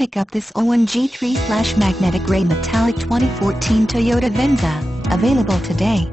pick up this 01G3 slash magnetic gray metallic 2014 Toyota Venza, available today.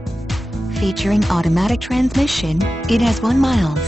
Featuring automatic transmission, it has 1 miles.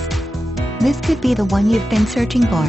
This could be the one you've been searching for.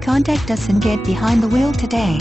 Contact us and get behind the wheel today.